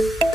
Bye.